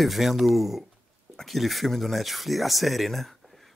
revendo aquele filme do Netflix, a série, né?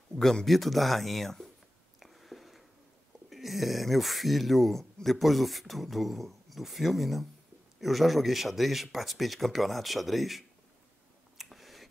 O Gambito da Rainha. É, meu filho, depois do, do, do, filme, né? Eu já joguei xadrez, participei de campeonato de xadrez.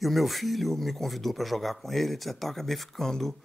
E o meu filho me convidou para jogar com ele, etc. Acabei ficando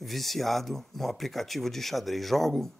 viciado no aplicativo de xadrez. Jogo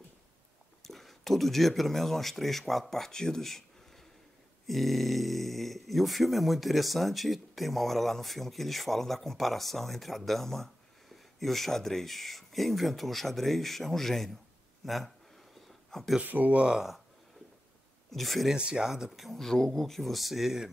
todo dia pelo menos umas três, quatro partidas. E, e, o filme é muito interessante. Tem uma hora lá no filme que eles falam da comparação entre a dama e o xadrez. Quem inventou o xadrez é um gênio, né? Uma pessoa diferenciada, porque é um jogo que você,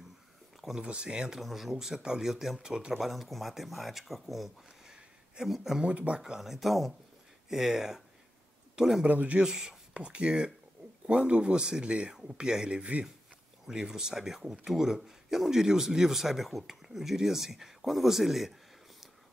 quando você entra no jogo, você está ali o tempo todo trabalhando com matemática, com é, é muito bacana. Então, estou é, lembrando disso porque quando você lê o Pierre Levy, o livro Cybercultura, eu não diria os livros Cybercultura, eu diria assim, quando você lê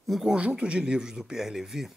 um conjunto de livros do Pierre Levy,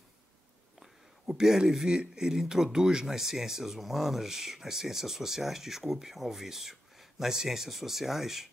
o Pierre Levy ele introduz nas ciências humanas, nas ciências sociais, desculpe, ao vício, nas ciências sociais,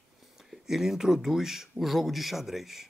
ele introduz o jogo de xadrez.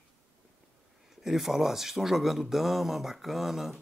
Ele fala: oh, vocês estão jogando dama, bacana,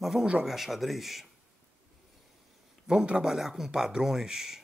mas vamos jogar xadrez? Vamos trabalhar com padrões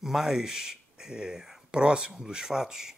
mais é, próximos dos fatos?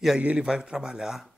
E aí ele vai trabalhar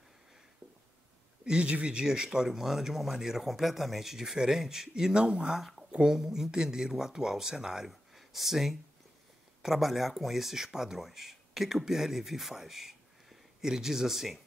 e dividir a história humana de uma maneira completamente diferente, e não há como entender o atual cenário sem trabalhar com esses padrões. O que, que o Pierre Levy faz? Ele diz assim: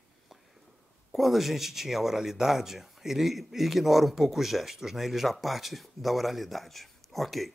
quando a gente tinha oralidade, ele ignora um pouco os gestos, né? ele já parte da oralidade. Ok.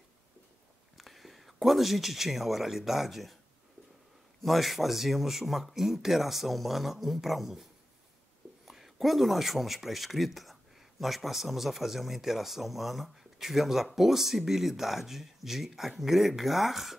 Quando a gente tinha oralidade, nós fazíamos uma interação humana um para um. Quando nós fomos para a escrita, nós passamos a fazer uma interação humana, tivemos a possibilidade de agregar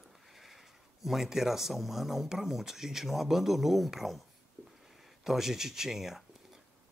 uma interação humana um para muitos. A gente não abandonou um para um. Então a gente tinha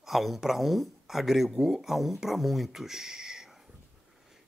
a um para um, agregou a um para muitos.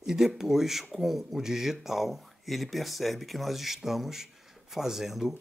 E depois, com o digital, ele percebe que nós estamos fazendo,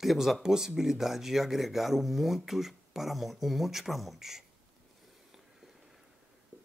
temos a possibilidade de agregar o muitos para o muitos para muitos.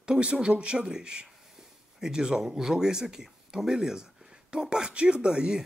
Então isso é um jogo de xadrez. Ele diz, ó, o jogo é esse aqui. Então beleza. Então a partir daí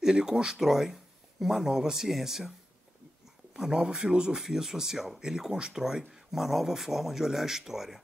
ele constrói uma nova ciência uma nova filosofia social. Ele constrói uma nova forma de olhar a história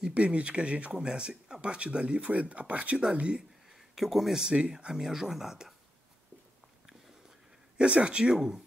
e permite que a gente comece. A partir dali foi a partir dali que eu comecei a minha jornada. Esse artigo, o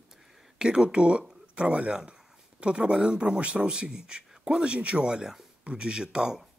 que, que eu estou trabalhando? Estou trabalhando para mostrar o seguinte: quando a gente olha para o digital,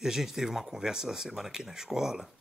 e a gente teve uma conversa essa semana aqui na escola,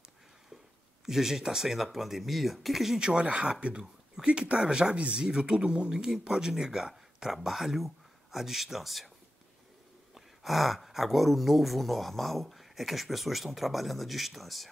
e a gente está saindo da pandemia, o que, que a gente olha rápido? O que está já visível, todo mundo, ninguém pode negar? Trabalho à distância. Ah, agora o novo normal é que as pessoas estão trabalhando à distância.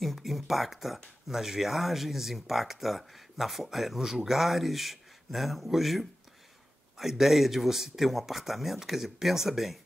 Impacta nas viagens, impacta na, é, nos lugares. Né? Hoje, a ideia de você ter um apartamento, quer dizer, pensa bem,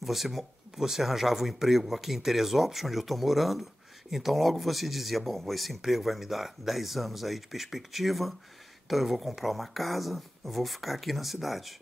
você, você arranjava um emprego aqui em Teresópolis, onde eu estou morando, então logo você dizia, bom, esse emprego vai me dar 10 anos aí de perspectiva, então eu vou comprar uma casa, eu vou ficar aqui na cidade.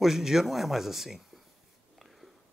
Hoje em dia não é mais assim.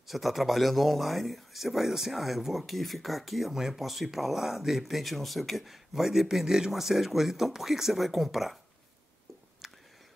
Você está trabalhando online, você vai assim, ah, eu vou aqui ficar aqui, amanhã posso ir para lá, de repente não sei o quê. Vai depender de uma série de coisas. Então por que, que você vai comprar?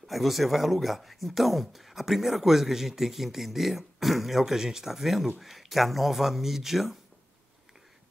Aí você vai alugar. Então, a primeira coisa que a gente tem que entender é o que a gente está vendo, que a nova mídia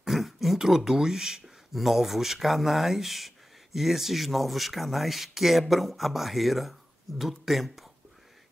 introduz novos canais e esses novos canais quebram a barreira do tempo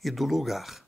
e do lugar.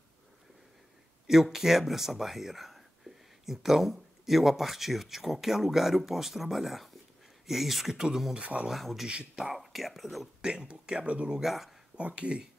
Eu quebro essa barreira. Então, eu a partir de qualquer lugar eu posso trabalhar. E é isso que todo mundo fala, ah, o digital quebra do tempo, quebra do lugar. OK.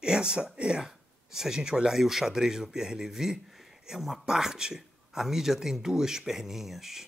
Essa é, se a gente olhar aí o xadrez do Pierre Levy, é uma parte a mídia tem duas perninhas.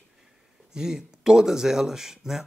E todas elas, né?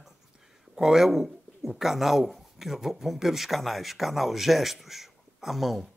Qual é o, o canal? Vamos pelos canais. Canal gestos, a mão.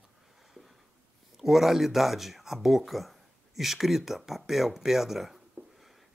Oralidade, a boca. Escrita, papel, pedra,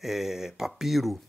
é, papiro.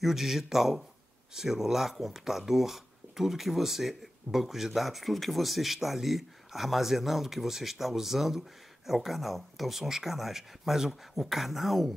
E o digital, celular, computador, tudo que você, banco de dados, tudo que você está ali armazenando, que você está usando, é o canal. Então são os canais. Mas o, o canal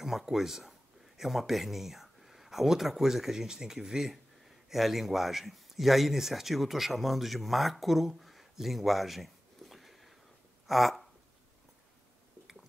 é uma coisa, é uma perninha. A outra coisa que a gente tem que ver é a linguagem. E aí, nesse artigo, eu estou chamando de macrolinguagem. A,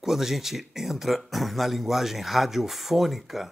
quando a gente entra na linguagem radiofônica,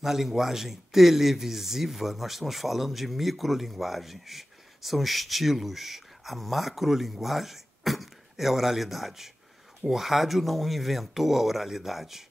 na linguagem televisiva, nós estamos falando de microlinguagens. São estilos. A macrolinguagem é a oralidade. O rádio não inventou a oralidade,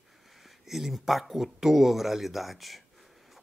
ele empacotou a oralidade.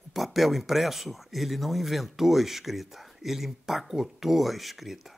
O papel impresso, ele não inventou a escrita, ele empacotou a escrita.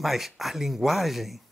Mas a linguagem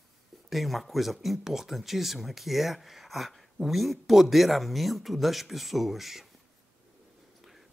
tem uma coisa importantíssima que é a, o empoderamento das pessoas.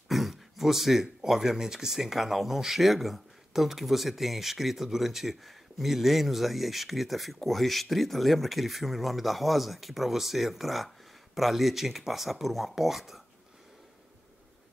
Você, obviamente, que sem canal não chega, tanto que você tem a escrita durante milênios aí a escrita ficou restrita. Lembra aquele filme O Nome da Rosa, que para você entrar para ler tinha que passar por uma porta?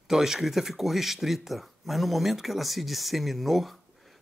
Então a escrita ficou restrita, mas no momento que ela se disseminou,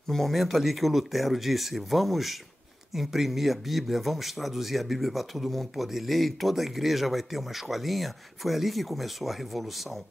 no momento ali que o Lutero disse: "Vamos imprimir a Bíblia, vamos traduzir a Bíblia para todo mundo poder ler, e toda a igreja vai ter uma escolinha", foi ali que começou a revolução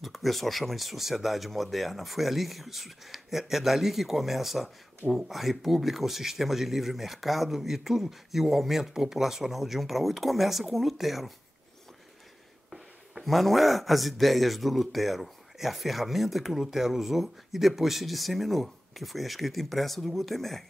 do que o pessoal chama de sociedade moderna. Foi ali que é, é dali que começa o, a república, o sistema de livre mercado e tudo e o aumento populacional de 1 para 8 começa com Lutero. Mas não é as ideias do Lutero, é a ferramenta que o Lutero usou e depois se disseminou, que foi a escrita impressa do Gutenberg.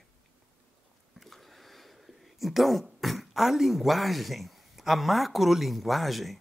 Então, a linguagem, a macrolinguagem,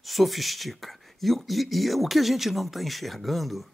sofistica. E, e, e o que a gente não está enxergando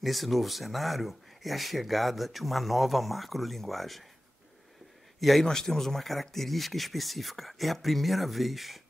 nesse novo cenário é a chegada de uma nova macrolinguagem. E aí nós temos uma característica específica. É a primeira vez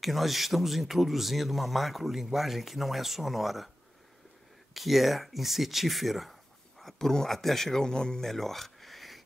que nós estamos introduzindo uma macrolinguagem que não é sonora, que é insetífera, um, até chegar um nome melhor.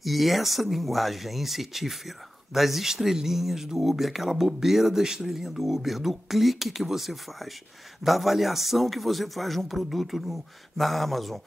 E essa linguagem insetífera, das estrelinhas do Uber, aquela bobeira da estrelinha do Uber, do clique que você faz, da avaliação que você faz de um produto no, na Amazon,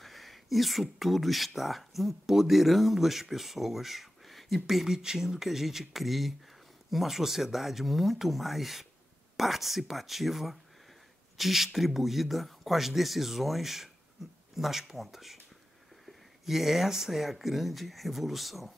isso tudo está empoderando as pessoas e permitindo que a gente crie uma sociedade muito mais participativa, distribuída, com as decisões nas pontas. E essa é a grande revolução.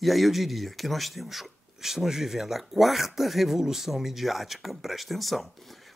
E aí eu diria que nós temos, estamos vivendo a quarta revolução midiática, presta atenção,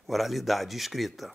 oralidade escrita,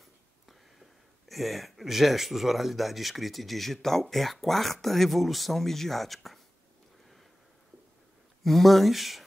é, gestos, oralidade escrita e digital, é a quarta revolução midiática. Mas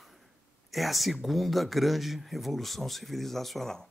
é a segunda grande revolução civilizacional.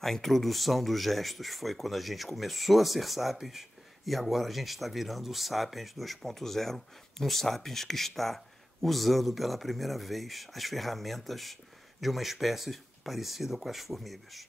A introdução dos gestos foi quando a gente começou a ser sapiens e agora a gente está virando o sapiens 2.0, um sapiens que está usando pela primeira vez as ferramentas de uma espécie parecida com as formigas.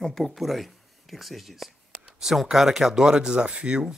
É um pouco por aí. O que vocês dizem? Você é um cara que adora desafio,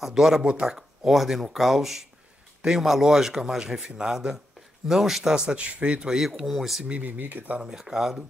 adora botar ordem no caos, tem uma lógica mais refinada, não está satisfeito aí com esse mimimi que está no mercado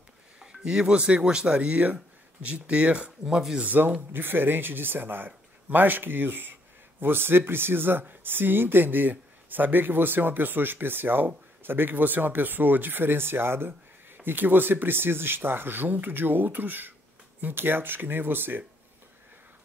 e você gostaria de ter uma visão diferente de cenário. Mais que isso, você precisa se entender, saber que você é uma pessoa especial, saber que você é uma pessoa diferenciada e que você precisa estar junto de outros inquietos que nem você.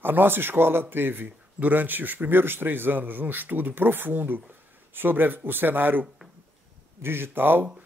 A nossa escola teve, durante os primeiros três anos, um estudo profundo sobre o cenário digital.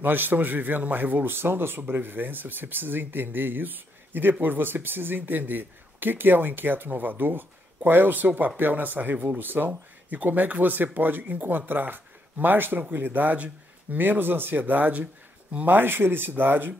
Nós estamos vivendo uma revolução da sobrevivência, você precisa entender isso. E depois você precisa entender o que é o inquieto inovador, qual é o seu papel nessa revolução e como é que você pode encontrar mais tranquilidade, menos ansiedade, mais felicidade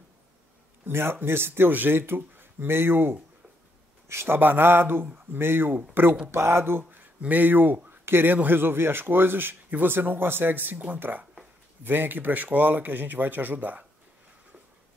nesse teu jeito meio estabanado, meio preocupado, meio querendo resolver as coisas e você não consegue se encontrar. Vem aqui para a escola que a gente vai te ajudar.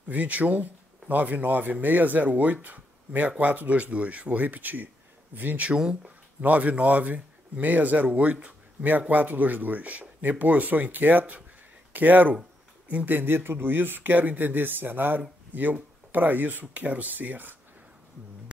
21 99 608 6422. Vou repetir. 21 99 608 6422. Depois eu sou inquieto, quero entender tudo isso, quero entender esse cenário e eu, para isso, quero ser